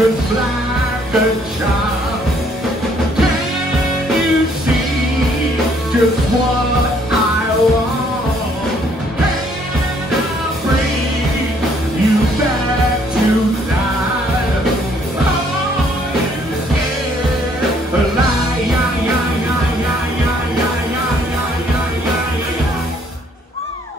just like a child. Can you see just what I want?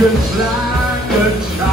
just like a child.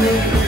me.